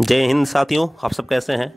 जय हिंद साथियों, आप सब कैसे हैं?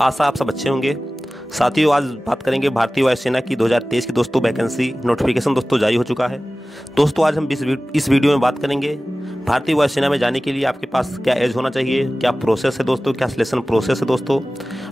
आशा आप सब अच्छे होंगे। साथियों, आज बात करेंगे भारतीय वायुसेना की 2023 की दोस्तों वैकेंसी नोटिफिकेशन दोस्तों जारी हो चुका है। दोस्तों, आज हम इस वीडियो में बात करेंगे भारतीय वायुसेना में जाने के लिए आपके पास क्या एज होना चाहिए, क्या प्रोसेस है दोस्तों, क्या सिलेक्शन प्रोसेस है दोस्तों।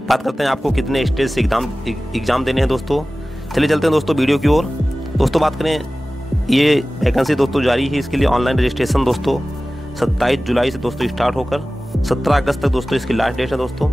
बात करते हैं आपको कितने स्टेज से एग्ज़ाम एग्ज़ाम देने हैं दोस्तों। चलिए चलते हैं दोस्तों वीडियो की ओर। दोस्तों, बात करें ये वैकेंसी दोस्तों जारी है, इसके लिए ऑनलाइन रजिस्ट्रेशन दोस्तों, सत्ताईस जुलाई से दोस्तों स्टार्ट होकर सत्रह अगस्त तक दोस्तों, इसकी लास्ट डेट है दोस्तों।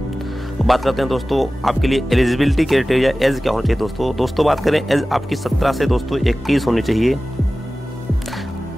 तो बात करते हैं दोस्तों, आपके लिए एलिजिबिलिटी क्राइटेरिया एज क्या होना चाहिए दोस्तों? दोस्तों, बात करें एज आपकी सत्रह से दोस्तों इक्कीस होनी चाहिए।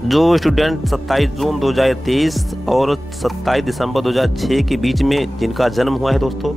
जो स्टूडेंट 27 जून 2023 और 27 दिसंबर 2006 के बीच में जिनका जन्म हुआ है दोस्तों,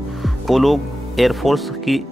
वो लोग एयरफोर्स की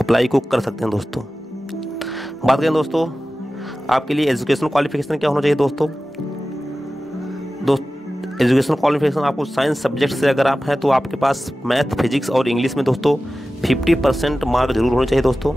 अप्लाई को कर सकते हैं दोस्तों। बात करें दोस्तों, आपके लिए एजुकेशन क्वालिफिकेशन क्या होना चाहिए दोस्तों? दोस्त एजुकेशन क्वालिफिकेशन आपको साइंस सब्जेक्ट से अगर आप हैं तो आपके पास मैथ फिजिक्स और इंग्लिश में दोस्तों 50 परसेंट मार्क ज़रूर होने चाहिए दोस्तों।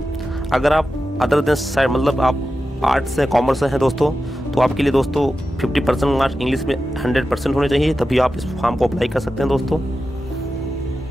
अगर आप अदर देन साइड मतलब आप आर्ट्स से कॉमर्स से हैं दोस्तों तो आपके लिए दोस्तों 50 परसेंट मार्क्स इंग्लिश में 100 परसेंट होने चाहिए, तभी आप इस फॉर्म को अप्लाई कर सकते हैं दोस्तों।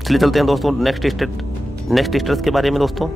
चलिए चलते हैं दोस्तों नेक्स्ट स्टेट नेक्स्ट स्टेट्स के बारे में दोस्तों।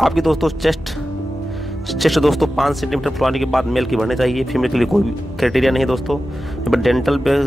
आपकी दोस्तों चेस्ट चेस्ट दोस्तों, पाँच सेंटीमीटर पुराने के बाद मेल की बढ़ने चाहिए। फीमेल के लिए कोई क्राइटेरिया नहीं है दोस्तों। बट डेंटल पे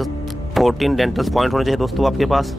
फोर्टीन डेंटल पॉइंट होने चाहिए दोस्तों आपके पास।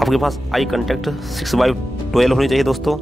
आपके पास eye contact six by twelve होनी चाहिए दोस्तों।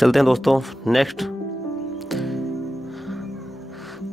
चलते हैं दोस्तों नेक्स्ट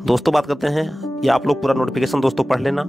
दोस्तों बात करते हैं, ये आप लोग पूरा नोटिफिकेशन दोस्तों पढ़ लेना।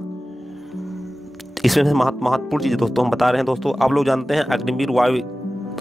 इसमें से महत्वपूर्ण चीज़ दोस्तों हम बता रहे हैं दोस्तों। आप लोग जानते हैं अग्निवीर वायु,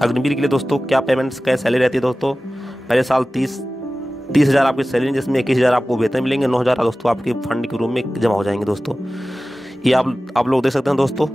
अग्निवीर के लिए दोस्तों क्या पेमेंट्स क्या सैलरी रहती है दोस्तों? पहले साल तीस तीस हज़ार आपकी सैलरी जिसमें इक्कीस हज़ार आपको वेतन मिलेंगे, नौ हज़ार दोस्तों आपके फंड के रूम में जमा हो जाएँगे दोस्तों। ये आप आप लोग देख सकते हैं दोस्तों।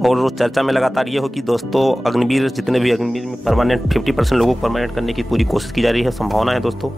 और चर्चा में लगातार ये हो कि दोस्तों, अग्निवीर, जितने भी अग्निवीर में परमानेंट फिफ्टी परसेंट लोगों को परमानेंट करने की पूरी कोशिश की जा रही है संभावना है दोस्तों।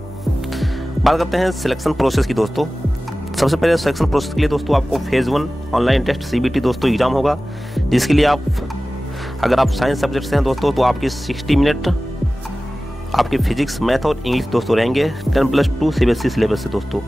बात करते हैं सिलेक्शन प्रोसेस की दोस्तों। सबसे पहले सिलेक्शन प्रोसेस के लिए दोस्तों आपको फ़ेज़ वन ऑनलाइन टेस्ट सी दोस्तों एग्ज़ाम होगा, जिसके लिए आप, अगर आप साइंस सब्जेक्ट से हैं दोस्तों तो आपकी सिक्सटी मिनट आपके फिजिक्स मैथ और इंग्लिश दोस्तों रहेंगे। Ten plus two C B syllabus से दोस्तों।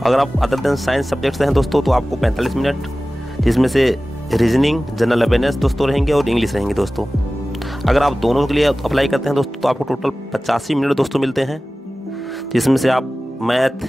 अगर आप अदर देन साइंस सब्जेक्ट्स हैं दोस्तों तो आपको पैंतालीस मिनट जिसमें से रीजनिंग जनरल अवेयरनेस दोस्तों रहेंगे और इंग्लिश रहेंगे दोस्तों। अगर आप दोनों के लिए अप्लाई करते हैं दोस्तों तो आपको टोटल पचासी मिनट दोस्तों मिलते हैं, जिसमें से आप मैथ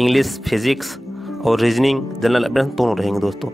इंग्लिश फिजिक्स और रीजनिंग जनरल अवेयरनेस दोनों रहेंगे दोस्तों।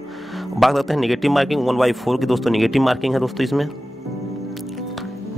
बात करते हैं negative marking one by four की दोस्तों। निगेटिव मार्किंग है दोस्तों इसमें।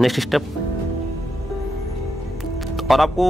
नेक्स्ट स्टेप और आपको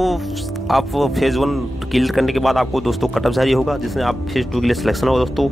आप फ़ेज़ वन क्लियर करने के बाद आपको दोस्तों कटअप जारी होगा, जिसमें आप फ़ेज़ टू के लिए सिलेक्शन होगा दोस्तों।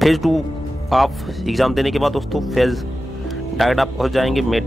फ़ेज़ टू आप एग्ज़ाम देने के बाद दोस्तों फ़ेज़ डायरेक्ट आप पहुँच जाएँगे मेड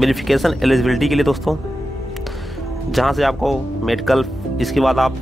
वेरिफिकेशन एलिजिबिलिटी के लिए दोस्तों। जहाँ से आपको मेडिकल इसके बाद आप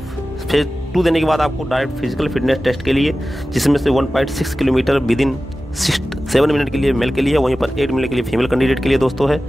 फ़ेज़ टू देने के बाद आपको डायरेक्ट फ़िज़िकल फिटनेस टेस्ट के लिए, जिसमें से 1.6 kilometre within six seven minute के लिए मेल के लिए वहीं पर एट मिनट के लिए फीमेल कैंडिडेट के लिए दोस्तों है।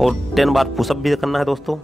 और टेन बार पुशअप भी करना है दोस्तों।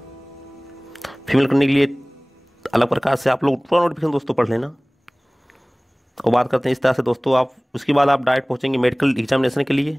फीमेल करने के लिए अलग प्रकार से आप लोग पूरा नोटिफिकेशन दोस्तों पढ़ लेना। और बात करते हैं इस तरह से दोस्तों आप, उसके बाद आप डायरेक्ट पहुँचेंगे मेडिकल एग्जामिनेशन के लिए।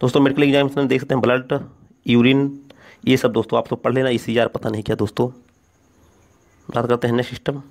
दोस्तों मेडिकल एग्जामिनेशन देख सकते हैं ब्लड यूरिन ये सब दोस्तों आप लोग पढ़ लेना, इसी यार पता नहीं क्या दोस्तों। बात करते हैं नेक्स्ट सिस्टम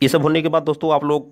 ये सब होने के बाद दोस्तों आप लोग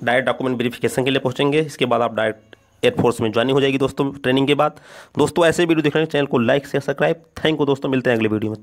डायरेक्ट डॉक्यूमेंट वेरिफिकेशन के लिए पहुँचेंगे, इसके बाद आप डायरेक्ट एयरफोर्स में ज्वाइनिंग हो जाएगी दोस्तों ट्रेनिंग के बाद। दोस्तों, ऐसे वीडियो देखने चैनल को like share subscribe thank you दोस्तों, मिलते हैं अगले वीडियो में।